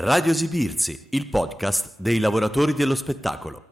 Radio Esibirsi, il podcast dei lavoratori dello spettacolo.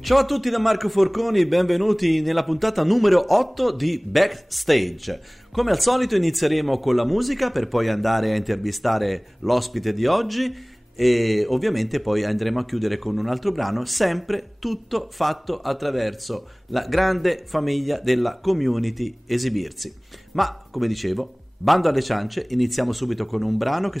Ciao a tutti da Marco Forconi, benvenuti nella puntata numero 8 di Backstage. Come al solito inizieremo con la musica per poi andare a intervistare l'ospite di oggi e ovviamente poi andremo a chiudere con un altro brano, sempre tutto fatto attraverso la grande famiglia della community Esibirsi. Ma come dicevo, Bando alle ciance, iniziamo subito con un brano che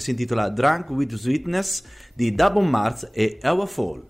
si intitola Drunk with Sweetness di Double Mars e Our Fall.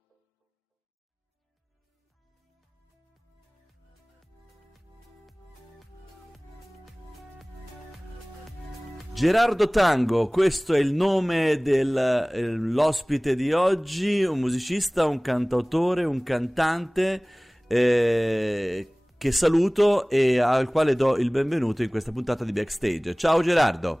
Gerardo Tango, questo è il nome dell'ospite di oggi, un musicista, un cantautore, un cantante eh, che saluto e al quale do il benvenuto in questa puntata di Backstage. Ciao Gerardo.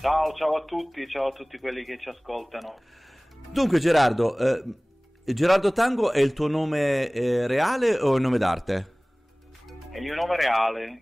Ciao, ciao a tutti, ciao a tutti quelli che ci ascoltano. Dunque Gerardo, eh, Gerardo Tango è il tuo nome eh, reale o il nome d'arte? È il mio nome reale,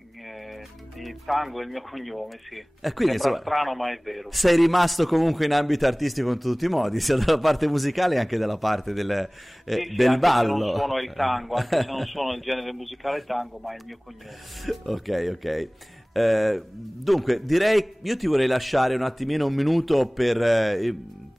di Tango è il mio cognome, sì. E quindi, Sembra insomma, strano, ma è vero. Sei rimasto comunque in ambito artistico in tutti i modi, sia dalla parte musicale che anche dalla parte del, eh, sì, sì, del ballo. non sono il tango, anche se non sono il genere musicale tango, ma è il mio cognome. ok, ok. Eh, dunque, direi, io ti vorrei lasciare un attimino un minuto per eh,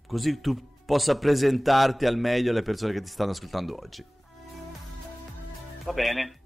così tu possa presentarti al meglio alle persone che ti stanno ascoltando oggi. Va bene,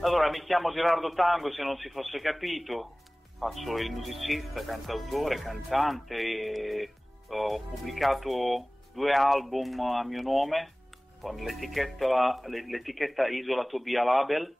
allora, mi chiamo Gerardo Tango, se non si fosse capito, faccio il musicista, cantautore, cantante ho pubblicato due album a mio nome con l'etichetta, l'etichetta Isola Tobia Label.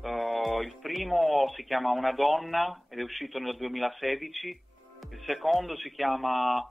Uh, il primo si chiama Una donna ed è uscito nel 2016, il secondo si chiama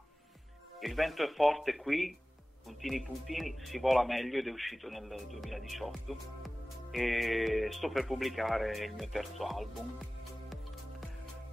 Il vento è forte qui, puntini puntini, si vola meglio ed è uscito nel 2018 e sto per pubblicare il mio terzo album.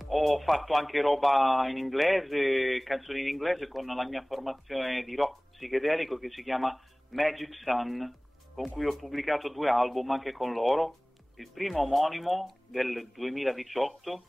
Ho fatto anche roba in inglese, canzoni in inglese con la mia formazione di rock psichedelico che si chiama Magic Sun, con cui ho pubblicato due album anche con loro. Il primo omonimo del 2018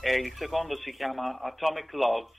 e il secondo si chiama Atomic Love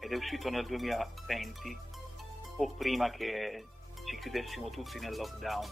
ed è uscito nel 2020, un po' prima che ci chiudessimo tutti nel lockdown.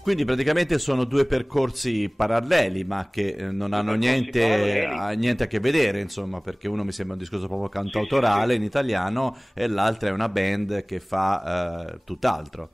Quindi praticamente sono due percorsi paralleli, ma che eh, non hanno niente a, niente a, che vedere, insomma, perché uno mi sembra un discorso proprio cantautorale sì, sì, sì. in italiano e l'altra è una band che fa uh, tutt'altro.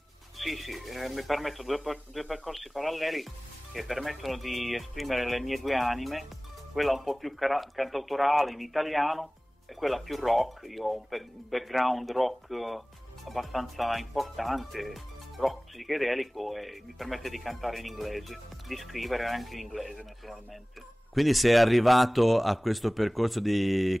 Sì, sì, eh, mi permetto due, due percorsi paralleli che permettono di esprimere le mie due anime, quella un po' più cara- cantautorale in italiano e quella più rock. Io ho un background rock uh, abbastanza importante rock psichedelico e mi permette di cantare in inglese, di scrivere anche in inglese naturalmente. Quindi sei arrivato a questo percorso di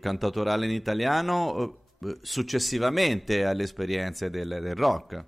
cantautorale in italiano eh, successivamente alle esperienze del, del rock?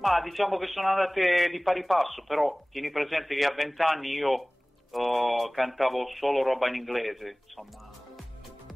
Ma diciamo che sono andate di pari passo, però tieni presente che a vent'anni io uh, cantavo solo roba in inglese, insomma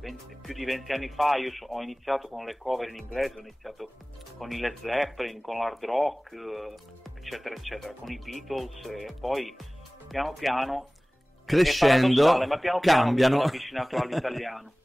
20, più di venti anni fa io ho iniziato con le cover in inglese, ho iniziato con i Led Zeppelin, con l'hard rock, eh, eccetera, eccetera, con i Beatles e poi piano piano crescendo ma piano piano cambiano. mi sono avvicinato all'italiano.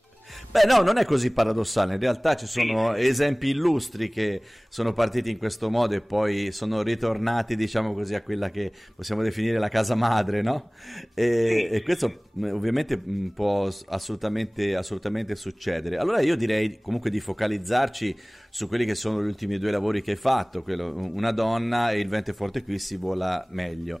Beh, no, non è così paradossale. In realtà ci sono sì. esempi illustri che sono partiti in questo modo e poi sono ritornati, diciamo così, a quella che possiamo definire la casa madre, no? E, sì. e questo mm, ovviamente mm, può assolutamente, assolutamente succedere. Allora io direi comunque di focalizzarci su quelli che sono gli ultimi due lavori che hai fatto, quello, una donna e il vento forte qui si vola meglio.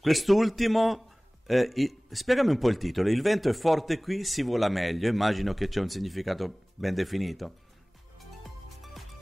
Quest'ultimo eh, spiegami un po' il titolo. Il vento è forte qui, si vola meglio. Immagino che c'è un significato ben definito.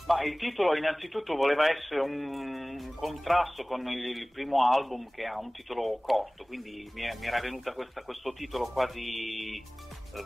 Ma il titolo innanzitutto voleva essere un contrasto con il primo album che ha un titolo corto, quindi mi, è, mi era venuto questo titolo quasi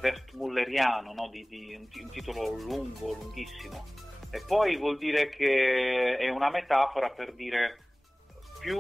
Vertmulleriano, no? di, di, un, un, titolo lungo, lunghissimo. E poi vuol dire che è una metafora per dire più...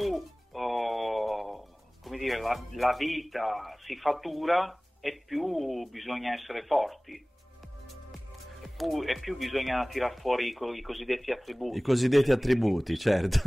Oh, come dire, la, la vita si fattura e più bisogna essere forti. E più, e più bisogna tirar fuori i, co- i, cosiddetti attributi. I cosiddetti attributi, certo.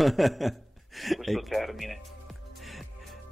questo termine.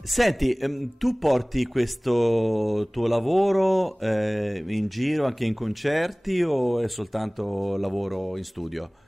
Senti, ehm, tu porti questo tuo lavoro eh, in giro anche in concerti o è soltanto lavoro in studio?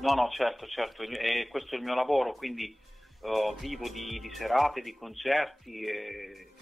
No, no, certo, certo, e questo è il mio lavoro, quindi uh, vivo di, di, serate, di concerti e,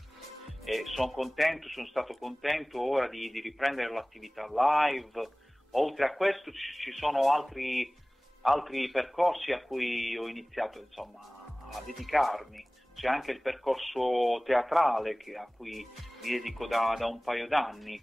e sono contento, sono stato contento ora di, di, riprendere l'attività live. Oltre a questo ci, ci sono altri, altri, percorsi a cui ho iniziato insomma, a dedicarmi. C'è anche il percorso teatrale che, a cui mi dedico da, da un paio d'anni.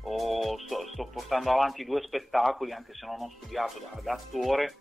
Sto, sto, portando avanti due spettacoli, anche se non ho studiato da, da attore,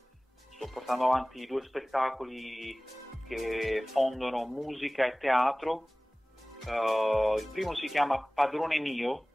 sto portando avanti due spettacoli che fondono musica e teatro. Uh, il primo si chiama Padrone mio,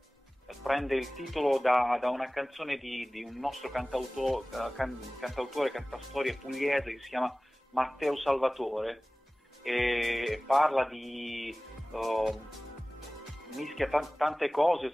prende il titolo da, da una canzone di, di un nostro cantautore, uh, can, cantautore, cantastorie pugliese che si chiama Matteo Salvatore e parla di uh, mischia t- tante cose,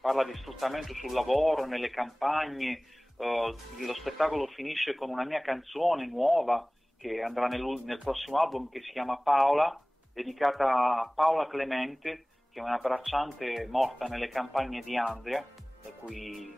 parla di sfruttamento sul lavoro, nelle campagne. Lo spettacolo finisce con una mia canzone nuova che andrà nel, nel prossimo album che si chiama Paola, dedicata a Paola Clemente, che è una bracciante morta nelle campagne di Andria, da cui,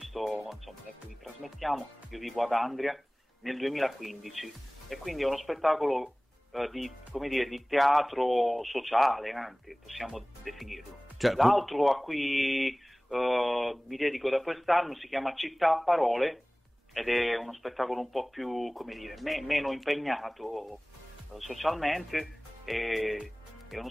sto, insomma, da cui trasmettiamo. Io vivo ad Andria nel 2015 e quindi è uno spettacolo eh, di, dire, di, teatro sociale anche, possiamo definirlo. Cioè, L'altro a cui eh, mi dedico da quest'anno si chiama Città a Parole ed è uno spettacolo un po' più, come dire, me, meno impegnato uh, socialmente. E, è uno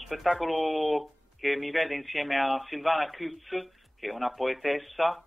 spettacolo che mi vede insieme a Silvana Kutz, che è una poetessa,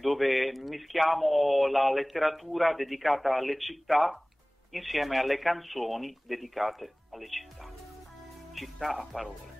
dove mischiamo la letteratura dedicata alle città insieme alle canzoni dedicate alle città. città a parole.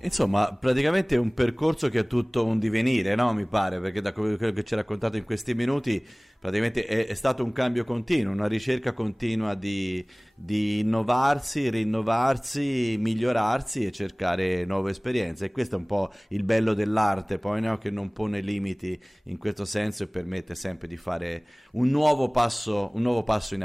Insomma, praticamente è un percorso che è tutto un divenire, no? Mi pare, perché da quello che ci ha raccontato in questi minuti, praticamente è, è stato un cambio continuo, una ricerca continua di, di, innovarsi, rinnovarsi, migliorarsi e cercare nuove esperienze. E questo è un po' il bello dell'arte, poi, no? Che non pone limiti in questo senso e permette sempre di fare un nuovo passo, un nuovo passo in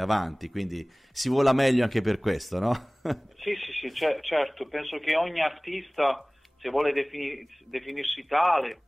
avanti. Quindi si vola meglio anche per questo, no? Sì, sì, sì, c- certo, penso che ogni artista, se vuole defini- definirsi tale,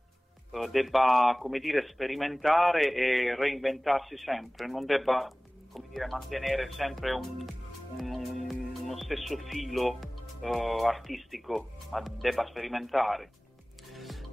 debba, come dire, sperimentare e reinventarsi sempre, non debba, come dire, mantenere sempre un, un, uno stesso filo uh, artistico, ma debba sperimentare.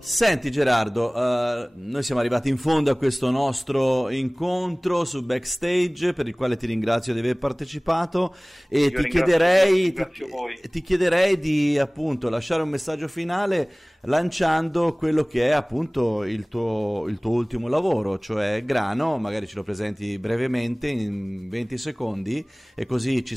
Senti Gerardo, uh, noi siamo arrivati in fondo a questo nostro incontro su backstage per il quale ti ringrazio di aver partecipato e ti chiederei, ti, ti chiederei, di appunto lasciare un messaggio finale lanciando quello che è appunto il tuo, il tuo ultimo lavoro, cioè Grano, magari ce lo presenti brevemente in 20 secondi e così ci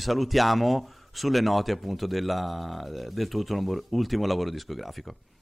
salutiamo sulle note appunto della, del tuo ultimo, ultimo lavoro discografico.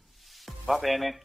Va bene,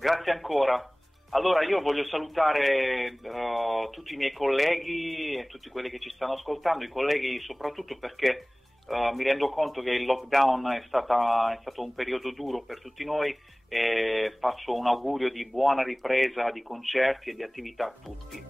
grazie ancora. Allora io voglio salutare uh, tutti i miei colleghi e tutti quelli che ci stanno ascoltando, i colleghi soprattutto perché uh, mi rendo conto che il lockdown è, stata, è, stato un periodo duro per tutti noi e faccio un augurio di buona ripresa di concerti e di attività a tutti.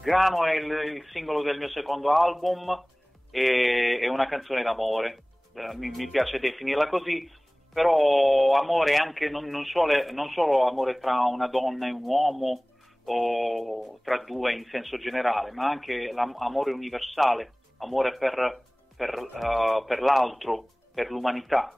Grano è il, il singolo del mio secondo album e è una canzone d'amore, uh, mi, mi piace definirla così però amore anche non, non, solo, non, solo, amore tra una donna e un uomo o tra due in senso generale, ma anche l'amore universale, amore per, per, uh, per l'altro, per l'umanità.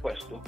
Questo.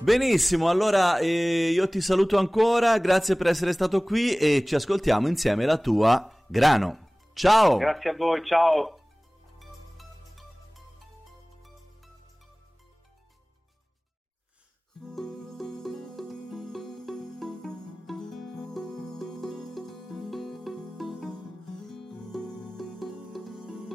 Benissimo, allora eh, io ti saluto ancora, grazie per essere stato qui e ci ascoltiamo insieme la tua Grano. Ciao! Grazie a voi, ciao!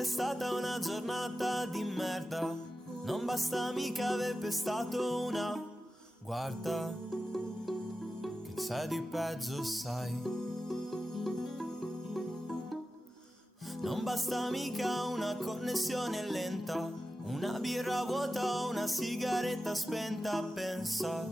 È stata una giornata di merda. Non basta mica aver pestato una. Guarda, che c'è di peggio, sai. Non basta mica una connessione lenta. Una birra vuota o una sigaretta spenta, pensa.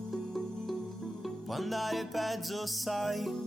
Può andare peggio, sai.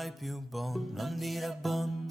Mai più bon, non dire bon.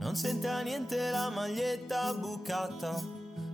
Non sente niente la maglietta bucata,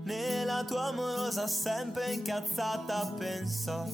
né la tua amorosa sempre incazzata, pensa.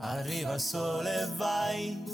Arriva il sole e vai.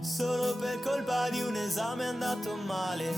Solo per colpa di un esame andato male.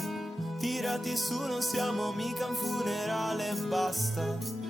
Tirati su, non siamo mica un funerale, basta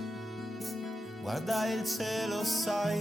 guarda il cielo, sai.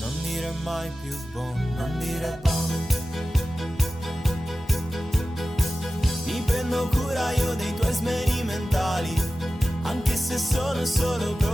Non dire mai più bon, non dire bon. Mi prendo cura io dei tuoi smeri mentali, anche se sono solo problemi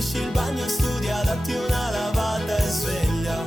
Pulisci il bagno, studia, datti una lavata e sveglia.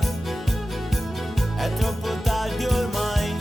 È troppo tardi ormai.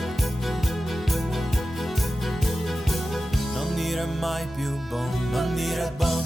Non dire mai più bon, non dire bon.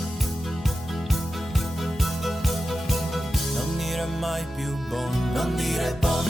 Non dire mai più bon, non dire bon.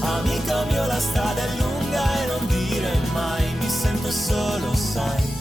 Amico mio la strada è lunga e non dire mai mi sento solo, sai.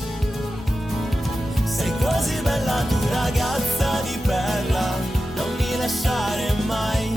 Sei così bella tu ragazza di perla, non mi lasciare mai.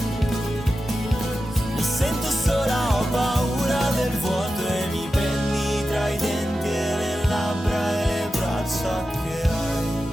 Mi sento sola, ho paura del vuoto e mi prendi tra i denti e le labbra e le braccia che hai.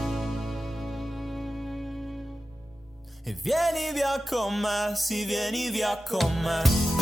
E vieni via con me, sì vieni via con me.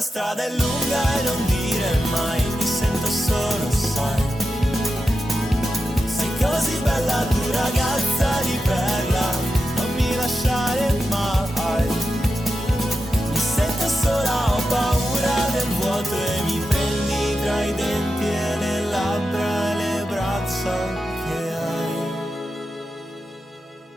Strada è lunga e non dire mai mi sento solo sai Sei così bella tu ragazza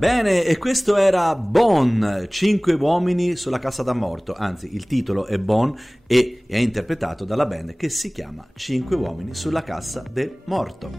Bene, e questo era Bon, 5 uomini sulla cassa da morto, anzi il titolo è Bon e è interpretato dalla band che si chiama 5 uomini sulla cassa del morto.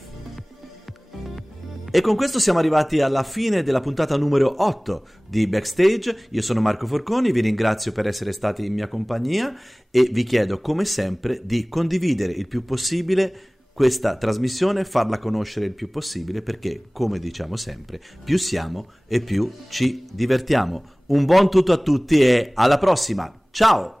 E con questo siamo arrivati alla fine della puntata numero 8 di Backstage. Io sono Marco Forconi, vi ringrazio per essere stati in mia compagnia e vi chiedo come sempre di condividere il più possibile questa trasmissione, farla conoscere il più possibile perché, come diciamo sempre, più siamo e più ci divertiamo. Un buon tutto a tutti e alla prossima. Ciao!